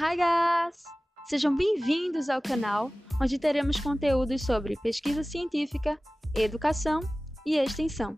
Hi guys! Sejam bem-vindos ao canal, onde teremos conteúdos sobre pesquisa científica, educação e extensão.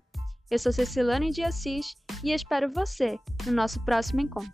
Eu sou Cecilane de Assis e espero você no nosso próximo encontro.